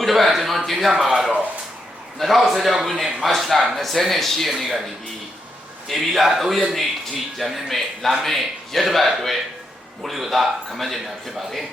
အခုတစ်ပတ်ကျွန်တော်တင်ပြမှာကတော့2016ခုနှစ်မတ်လ28ရက်နေ့ကနေပြီးဒေဗီလာ3ရက်နေ့ထိကျန်နေမဲ့လာမယ့်ရက်တစ်ပတ်အတွက်မိုးလေဝသခမန်းချက်များဖြစ်ပါတယ်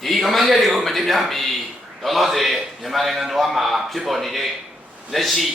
ဒီခမန်းချက်တွေကိုမတင်ပြမီတော့လို့စေမြန်မာနိုင်ငံတော်မှာဖြစ်ပေါ်နေတဲ့လက်ရှိ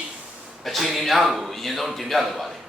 အခြေအနေများကိုအရင်ဆုံးတင်ပြလိုပါတယ်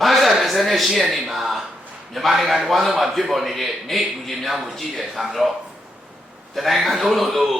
မတ်လ28ရက်နေ့မှာမြန်မာနိုင်ငံတော်လုံးမှာဖြစ်ပေါ်နေတဲ့နေ့လူကြီးများကိုကြည့်တဲ့အခါမှာတော့ တနိုင်ငံလုံးလို့လို့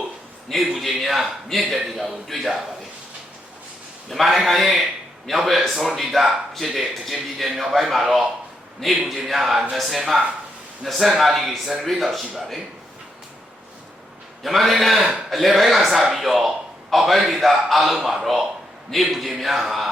နေ့လူကြီးများမြင့်တက်နေတာကိုတွေ့ကြရပါတယ်မြန်မာနိုင်ငံရဲ့မြောက်ဘက်အစွန်ဒေသဖြစ်တဲ့ကချင်ပြည်နယ်မြောက်ပိုင်းမှာတော့နေ့လူကြီးများဟာ20မှ25ဒီဂရီစင်တီဂရိတ်လောက်ရှိပါတယ်မြန်မာနိုင်ငံအလယ်ပိုင်းကစပြီးတော့အောက်ပိုင်းဒေသအားလုံးမှာတော့နေ့လူကြီးများဟာ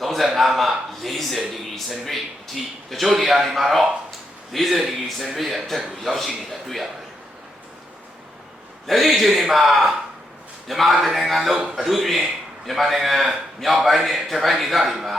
35မှ40ဒီဂရီစင်တီဂရိတ်အထိတချို့နေရာတွေမှာတော့40ဒီဂရီစင်တီဂရိတ်ရဲ့အထက်ကိုရောက်ရှိနေတာတွေ့ရပါတယ်။ လက်ရှိအချိန်ဒီမှာမြန်မာနိုင်ငံလုံးအထူးသဖြင့်မြန်မာနိုင်ငံမြောက်ပိုင်းနဲ့အထက်ပိုင်းဒေသတွေမှာ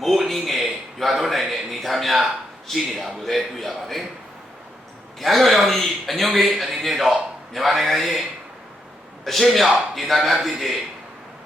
မိုးအနည်းငယ်ရွာသွန်းနိုင်တဲ့အနေအထားများရှိနေတာကိုလည်းတွေ့ရပါတယ်။ကြံရောင်ရောင်ကြီးအညွန့်ကိန်းအနေနဲ့တော့မြန်မာနိုင်ငံရဲ့အရှိမြောက်ဒေသများဖြစ်တဲ့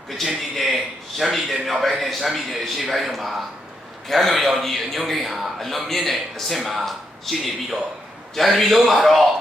ကချင်ပြည်နယ်ရှမ်းပြည်နယ်မြောက်ပိုင်းနဲ့ရှမ်းပြည်နယ်အရှေ့ပိုင်းတို့မှာခဲလွန်ရောင်ကြီးအညွန့်ကိန်းဟာအလွန်မြင့်တဲ့အဆင့်မှာရှိနေပြီးတော့ဂျန်ပြည်လုံးမှာတော့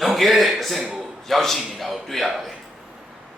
လွန်ခဲ့တဲ့အဆင့်ကို ရောက်ရှိနေတာကိုတွေ့ရပါတယ်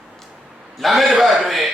။လာမယ့်တစ်ပတ်အတွင်း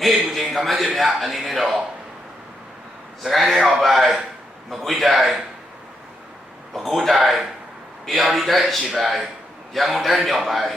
နေ့ကူချင်းကမန်းချက်များအနေနဲ့တော့စကိုင်းတိုင်းအောက်ပိုင်းမကွေးတိုင်းပဲခူးတိုင်းအေရဒီတိုင်းအရှေ့ပိုင်းရန်ကုန်တိုင်းမြောက်ပိုင်း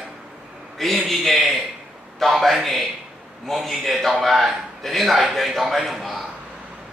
ကရင်ပြည်နယ်တောင်ပိုင်းနဲ့မွန်ပြည်နယ်တောင်ပိုင်းတနင်္သာရီတိုင်းတောင်ပိုင်းတို့မှာ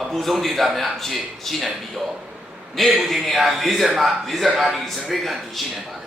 အပူဆုံးဒေသများအဖြစ်ရှိနိုင်ပြီးတော့နေ့ကူချင်းတွေက40မှ45ဒီဂရီစင်တီဂရိတ်ကန်ရှိနိုင်ပါတယ်။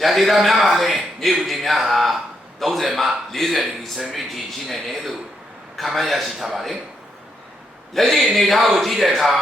ဂျာဒေသများမှာလည်းနေ့ကူချင်းများဟာ30မှ40ဒီဂရီစင်တီဂရိတ်ရှိနိုင်တယ်လို့ခန့်မှန်းရရှိထားပါတယ်။လက်ရှိအနေအထားကိုကြည့်တဲ့အခါ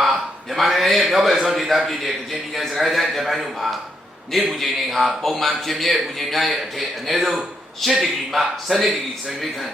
မြန်မာနိုင်ငံရဲ့မြောက်ဘက်ဆုံးဒေသဖြစ်တဲ့ကချင်ပြည်နယ်စကိုင်းတိုင်းတပိုင်းတို့မှာနေ့ကူချင်းတွေဟာပုံမှန်ဖြစ်မြဲကူချင်းများရဲ့အထက်အနည်းဆုံး8ဒီဂရီမှ17ဒီဂရီစင်တီဂရိတ်ကန်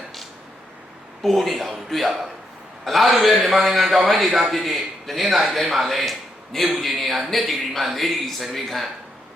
ပိုးနေတာကိုတွေ့ရပါတယ်။အလားတူပဲမြန်မာနိုင်ငံတောင်ပိုင်းဒေသဖြစ်တဲ့တနင်္သာရီတိုင်းမှာလည်းနေပူချိန်တွေက2ဒီဂရီမှ4ဒီဂရီစင်တီဂရိတ်ခန့်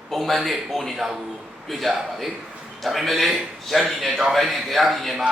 ပုံမှန်နဲ့ပိုးနေတာကိုတွေ့ကြရပါတယ်။ဒါပေမဲ့လည်းရန်ပြည်နယ်တောင်ပိုင်းနဲ့ကြားပြည်နယ်မှာ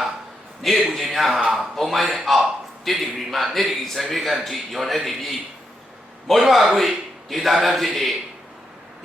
နေပူချိန်များဟာပုံမှန်ရဲ့အောက်1ဒီဂရီမှ2ဒီဂရီစင်တီဂရိတ်ခန့်ထိလျော်နေနေပြီးမော်ဒွာခွေဒေသများဖြစ်တဲ့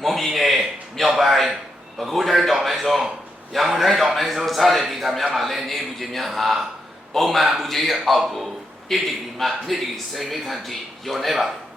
မွန်ပြည်နယ်မြောက်ပိုင်းပဲခူးတိုင်းတောင်ပိုင်းဆုံးရန်ကုန်တိုင်းတောင်ပိုင်းဆုံးစတဲ့ဒေသများမှာလည်းနေပူချိန်များဟာပုံမှန်အပူချိန်ရဲ့အောက်ကို1ဒီဂရီမှ2ဒီဂရီစင်တီဂရိတ်ခန့်ထိလျော်နေပါတယ်။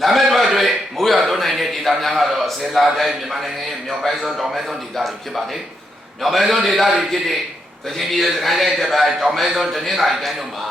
လာမယ့်တော့အတွက်မိုးရွာသွန်းနိုင်တဲ့ဒေသများကတော့ဆယ်လာတိုင်းမြန်မာနိုင်ငံရဲ့မြောက်ပိုင်းဆုံးတောင်ပိုင်းဆုံးဒေသတွေဖြစ်ပါတယ်။မြောက်ပိုင်းဆုံးဒေသတွေဖြစ်တဲ့ကချင်ပြည်နယ်စကိုင်းတိုင်းတစ်ပိုင်းတောင်ပိုင်းဆုံးတနင်္သာရီတိုင်းတို့မှာ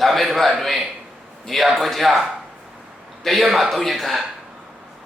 လာမယ့်တစ်ပတ်အတွင်းနေရာကွက်ကြားတရက်မှ၃ရက်ခန့်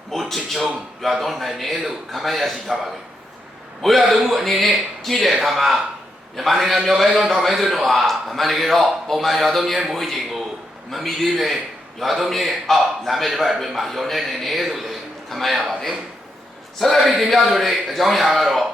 မိုးချချုံရွာသွန်းနိုင်တယ်လို့ခန့်မှန်းရရှိထားပါတယ်။မိုးရွာသွန်းမှုအနေနဲ့ကြည့်တဲ့အခါမှာမြန်မာနိုင်ငံမြောက်ပိုင်းဆုံးတောင်ပိုင်းဆုံးတို့ဟာအမှန်တကယ်တော့ပုံမှန်ရွာသွန်းမြဲမိုးချိန်ကိုမမီသေးပဲ ရွာသွန်းမြင့်အောက်လာမယ့်တစ်ပတ်အတွင်းမှာရောနေနေတယ်လို့လည်းခန့်မှန်းရပါတယ်။ဆက်လက်ပြီးတင်ပြဆိုတဲ့အကြောင်းအရာကတော့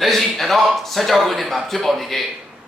လက်ရှိ2016ခုနှစ်မှာဖြစ်ပေါ်နေတဲ့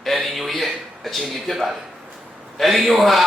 El Niño ရဲ့အခြေအနေဖြစ်ပါတယ်။ El Niño ဟာ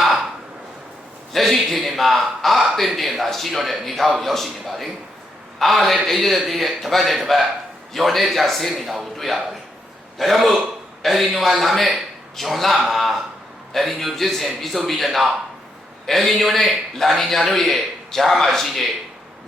လက်ရှိအခြေအနေမှာအားအသင့်တင်တာရှိတော့တဲ့အနေအထားကိုရောက်ရှိနေပါတယ်။အားလည်းတိတ်တိတ်တိတ်တစ်ပတ်နဲ့တစ်ပတ်ရောနေကြဆင်းနေတာကိုတွေ့ရပါတယ်။ဒါကြောင့်မို့ El Niño ကလာမယ့်ဂျွန်လမှာ El Niño ဖြစ်စဉ်ပြီးဆုံးပြီးတဲ့နောက် El Niño နဲ့ La Niña တို့ရဲ့ကြားမှာရှိတဲ့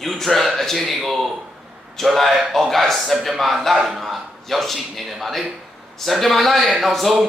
neutral အခြေအနေကို July, August, September လတွေမှာရောက်ရှိနေတယ်ပါလေ။ September လရဲ့နောက်ဆုံး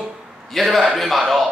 ရက်တစ်ပတ်အတွင်းမှာတော့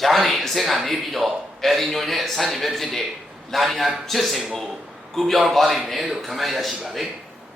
ဂျာနေအဆင့်ကနေပြီးတော့ El Niño နဲ့ဆန့်ကျင်ဘက်ဖြစ်တဲ့ La Niña ဖြစ်စဉ်ကိုကူပြောင်းသွားလိမ့်မယ်လို့ခန့်မှန်းရရှိပါလေ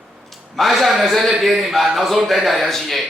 ။မတ်လ20ရက်နေ့မှာနောက်ဆုံးတိုက်တာရရှိတဲ့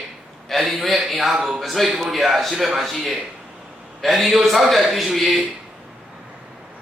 El Niño ရဲ့အင်အားကိုပစိဖိတ်သမုဒ္ဒရာအရှေ့ဘက်မှာရှိတဲ့ El Niño စောင့်ကြည့်ရှုရေး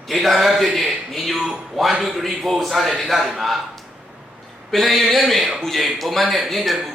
ဒေတာများဖြစ်တဲ့ညီညူ1 2 3 4စတဲ့ဒေတာတွေမှာပင်လယ်ရေမျက်နှာအပူချိန်ပုံမှန်နဲ့မြင့်တက်မှု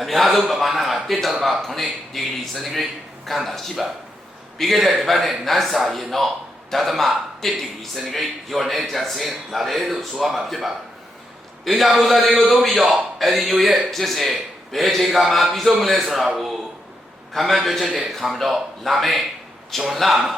အများဆုံးပမာဏက1.9ဒီဂရီစင်တီဂရိတ်ခန့်သာရှိပါတယ်။ပြီးခဲ့တဲ့ဒီပတ်နဲ့နတ်စာရင်တော့ဓာတ်သမ1ဒီဂရီစင်တီဂရိတ်ညော်နေကြဆင်းလာတယ်လို့ဆိုရမှာဖြစ်ပါတယ်။တင်ကြပုံစံတွေကိုသုံးပြီးတော့အယ်ဒီယိုရဲ့ဖြစ်စေဘယ်ချိန်ကမှပြီးဆုံးမလဲဆိုတာကိုခန့်မှန်းတွက်ချက်တဲ့အခါမှာတော့လာမယ့်ဂျွန်လမှာ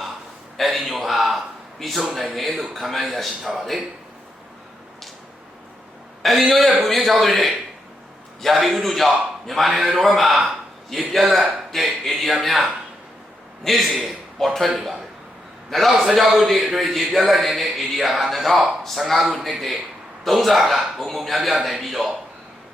အယ်ဒီယိုဟာ ပြီးဆုံးနိုင်တယ်လို့ခန့်မှန်းရရှိထားပါတယ်။အလီညိုရဲ့ပူပြင်းချောက်တဲ့ရာသီဥတုကြောင့်မြန်မာနိုင်ငံတော်မှာရေပြက်လက်တဲ့ဧရိယာများနေ့စဉ်ပေါ်ထွက်နေပါပဲ2016ခုနှစ်အတွင်းရေပြက်လက်နေတဲ့ဧရိယာဟာ2015ခုနှစ်တဲ့3စာကဘုံဘုံများပြနိုင်ပြီးတော့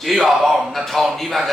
ကျေးရွာပေါင်း2000နီးပါးက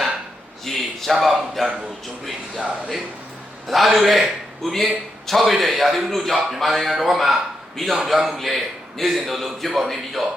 ရေရှားပါမှုတန်ကိုကြုံတွေ့နေကြရတယ်။ဒါလိုပဲပူပြင်း ချောက်တဲ့ရာသီဥတုကြောင့်မြန်မာနိုင်ငံတော်မှာပြီးတော့ကြွားမှုလည်းနေ့စဉ်လိုလိုဖြစ်ပေါ်နေပြီးတော့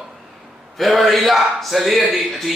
ဖေဖော်ဝါရီလ14ရက်နေ့အထိ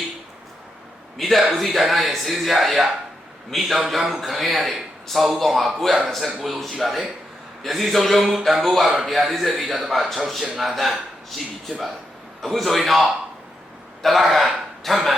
မိသက်ဦးစီးဌာနရဲ့စင်းစရာအရမိလောင်ကျွမ်းမှုခံရတဲ့အဆောက်အဦပေါင်းဟာ929လုံးရှိပါတယ်။ရစီဆုံးရှုံးမှုတန်ဖိုးကတော့144.685တန်းရှိပြီဖြစ်ပါတယ်။အခုဆိုရင်တော့တလကထပ်မံ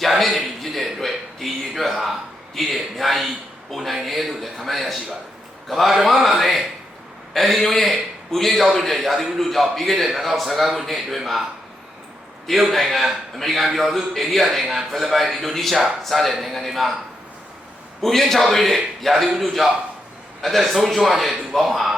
ကြာနေနေပြီဖြစ်တဲ့အတွက်ဒီရေအတွက်ဟာဒီတဲ့အများကြီးပုံနိုင်တယ်လို့လည်းခန့်မှန်းရရှိပါတယ်။ကမ္ဘာဓမ္မမှာလည်းအဲဒီညိုရဲ့ပူပြင်းကြောက် တဲ့ရာသီဥတုကြောင့်ပြီးခဲ့တဲ့2015ခုနှစ်အတွင်းမှာတရုတ်နိုင်ငံအမေရိကန်ပြည်ထောင်စုအိန္ဒိယနိုင်ငံဖိလစ်ပိုင်အင်ဒိုနီးရှားစတဲ့နိုင်ငံတွေမှာပူပြင်းချောက်သွေးတဲ့ရာသီဥတုကြောင့်အသက်ဆုံးရှုံးရတဲ့သူပေါင်းဟာ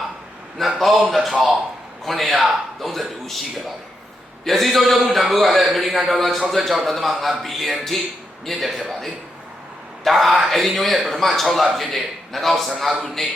22,932ရှိခဲ့ပါတယ်။ပြည်စည်းဆုံးရှုံးမှုတန်ဖိုးကလည်းအမေရိကန်ဒေါ်လာ66.5ဘီလီယံထိမြင့်တက်ခဲ့ပါတယ်။ဒါဟာအယ်လီညိုရဲ့ပထမ6လဖြစ်တဲ့2015ခုနှစ်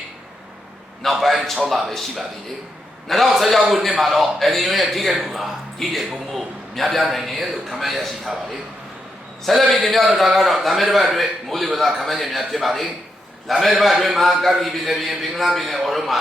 နောက်ပိုင်း6လပဲရှိပါသေးတယ်။ 2016ခုနှစ်မှာတော့အယ်လီညိုရဲ့ထိခိုက်မှုဟာဒီတဲ့ပုံမှုများပြားနိုင်တယ်လို့ခန့်မှန်းရရှိထားပါတယ်။ဆက်လက်ပြီးတင်ပြလိုတာကတော့လာမယ့်တစ်ပတ်အတွက်မိုးလေဝသခန့်မှန်းချက်များဖြစ်ပါတယ်။လာမယ့်တစ်ပတ်အတွင်းမှာကပ်ပြီးပြည်လည်းပြင်ဘင်္ဂလားပြည်လည်းအော်ရုံးမှာ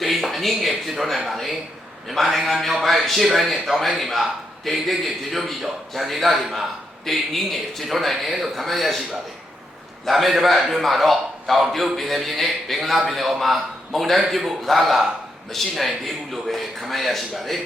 တိမ်အနည်းငယ်ဖြစ်ထွန်းနိုင်ပါတယ်။မြန်မာနိုင်ငံမြောက်ပိုင်းအရှေ့ပိုင်းနဲ့တောင်ပိုင်းတွေမှာတိမ်တိတ်တိတ်ဖြစ်ထွန်းပြီးတော့ဂျန်ဒေသတွေမှာတိမ်အနည်းငယ်ဖြစ်ထွန်းနိုင်တယ်လို့ခန့်မှန်းရရှိပါတယ်။လာမယ့်တစ်ပတ်အတွင်းမှာတော့တောင်တရုတ်ပြည်လည်းပြင်နဲ့ဘင်္ဂလားပြည်လည်းအော်မှာမုန်တိုင်းဖြစ်ဖို့လားလာ မရှိနိုင်သေးဘူးလို့ပဲခန့်မှန်းရရှိပါတယ်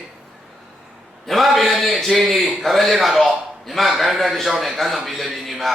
။မြမပြည်နယ်ပြည်အခြေအနေခပဲလက်ကတော့မြမကမ်းကမ်းတစ်လျှောက်နဲ့ကမ်းဆောင်ပြည်နယ်ပြည်နေမှာ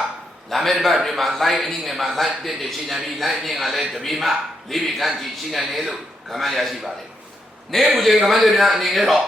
လာမယ့်တစ်ပတ်အတွင်းမှာ line အနည်းငယ်မှာ line တက်တက်ရှိနေပြီး line အမြင့်ကလည်းတပီမှလေးပြည်ကမ်းကြီးရှိနေတယ်လို့ခမှန်းရရှိပါတယ်။နေ့မူချိန်ခမှန်းချက်များအနေနဲ့တော့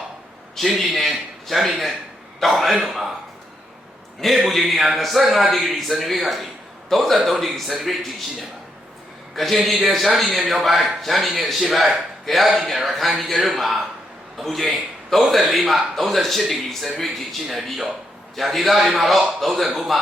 ချင်းပြည်နယ်ရှမ်းပြည်နယ်တောင်ပိုင်းတို့မှာနေ့မူချိန်က25ဒီဂရီစင်တီဂရိတ်ကနေ33ဒီဂရီစင်တီဂရိတ်ထိရှိနေပါတယ်။ ကချင်ပြည်နယ်ရှမ်းပြည်နယ်မြောက်ပိုင်းရှမ်းပြည်နယ်အရှေ့ပိုင်းကယားပြည်နယ်ရခိုင်ပြည်နယ်တို့မှာအပူချိန်34မှ38ဒီဂရီစင်တီဂရိတ်ထိရှိနေပြီးတော့ဂျာဒီလာတွေမှာတော့39မှ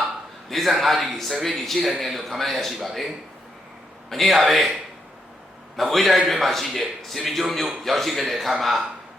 45ဒီဂရီစင်တီဂရိတ်ထိရှိနေတယ်လို့ခန့်မှန်းရရှိပါတယ်။မနေ့ကပဲမကွေးတိုင်းတွင်မှာရှိတဲ့စီပီကျိုးမြို့ရောက်ရှိခဲ့တဲ့အခါမှာ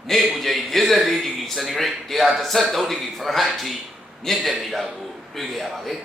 နေ့ပူချိန်44ဒီဂရီစင်တီဂရိတ်133ဒီဂရီဖာရင်ဟိုက်အထိမြင့်တက်နေတာကိုတွေ့ခဲ့ရပါတယ်။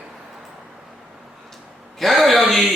ကျန်းတော်ရောင်ကြီး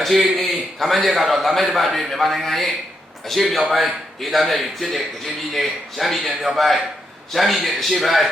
အခြေအနေခန့်မှန်းချက်ကတော့လာမယ့်တစ်ပတ်အတွင်းမြန်မာနိုင်ငံရဲ့အရှိမြောက်ပိုင်းဒေသမြတ်ကြီးဖြစ်တဲ့ကချင်ပြည်နယ်ရှမ်းပြည်နယ်မြောက်ပိုင်းရှမ်းပြည်နယ်အရှေ့ပိုင်း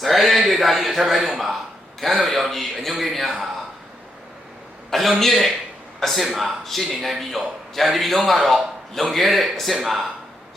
စကိုင်းတိုင်းဒေသကြီးအထက်ပိုင်းတို့မှာခန်းတော်ရောင်ကြီးအညွန့်ကိန်းများဟာအလွန်မြင့်တဲ့အဆင့်မှာရှိနေနိုင်ပြီးတော့ဂျန်တီဗီလုံးကတော့လွန်ခဲ့တဲ့အဆင့်မှာ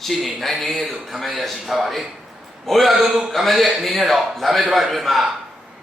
ရှိနေနိုင်တယ်လို့ခန့်မှန်းရရှိထားပါတယ်။မိုးရွာသွန်းမှုခန့်မှန်းချက်အနေနဲ့တော့လာမယ့်တစ်ပတ်အတွင်းမှာ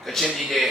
ကချင်ပြည်နယ်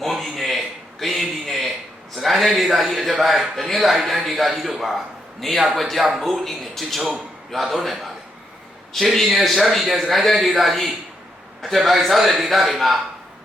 မွန်ပြည်နယ်ကရင်ပြည်နယ် စကိုင်းတိုင်းဒေသကြီးအထက်ပိုင်းတနင်္သာရီတိုင်းဒေသကြီးတို့မှာနေရာကွက်ကြားမိုးအင်းနဲ့ချစ်ချုံရွာသွန်းနိုင်ပါလေရှင်းပြည်နယ်ရှမ်းပြည်နယ်စကိုင်းတိုင်းဒေသကြီးအထက်ပိုင်းစားတဲ့ဒေသတွေမှာ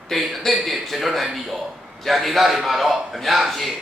တိတ်အသင့်တင့်ဖြစ်ထွန်းနိုင်ပြီးတော့ဂျာဒေသတွေမှာတော့အများအပြား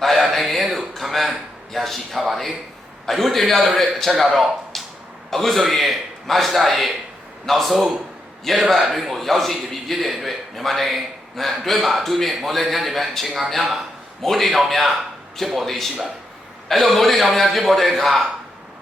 တာယာနိုင်တယ်လို့ခန့်မှန်းရရှိထားပါလေအယုတင်ပြလို့တဲ့အချက်ကတော့အခုဆိုရင်မတ်လရဲ့နောက်ဆုံးရက်တစ်ပတ်အတွင်းကိုရောက်ရှိနေပြီဖြစ်တဲ့အတွက်မြန်မာနိုင်ငံအတွင်းမှာအထူးဖြင့်မော်လမြိုင်နယ်ပန်းအချိန်ကာများမှာ မိုးတိမ်တော်များဖြစ်ပေါ်သေးရှိပါတယ်အဲ့လိုမိုးတိမ်ကြောင်များဖြစ်ပေါ်တဲ့အခါ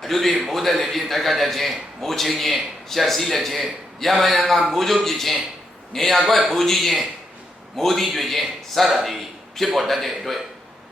အထူးသဖြင့်မိုးသက်လက်ပြင်းတိုက်ကတ်တတ်ခြင်းမိုးချင်းခြင်းရှက်စည်းလက်ခြင်းရမယံကမိုးကြုပ်ပြစ်ခြင်းနေရာကွက်မိုးကြီးခြင်းမိုးသီးတွေခြင်းစတာတွေဖြစ်ပေါ်တတ်တဲ့အတွက်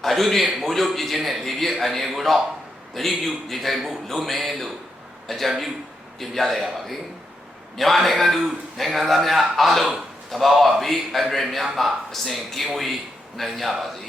အထူးသဖြင့်မိုးကြုပ်ပြစ်ခြင်းနဲ့လေပြင်းအနေကိုတော့သတိပြုနေထိုင်မှုလုံးမယ်လို့အကြံပြုတင်ပြလိုက်ရပါမယ်မြန်မာနိုင်ငံသူနိုင်ငံသားများအားလုံးတဘာဝဘေးအန္တရာယ်များမှအစဉ်ကင်းဝေး နိုင်ကြပါစေ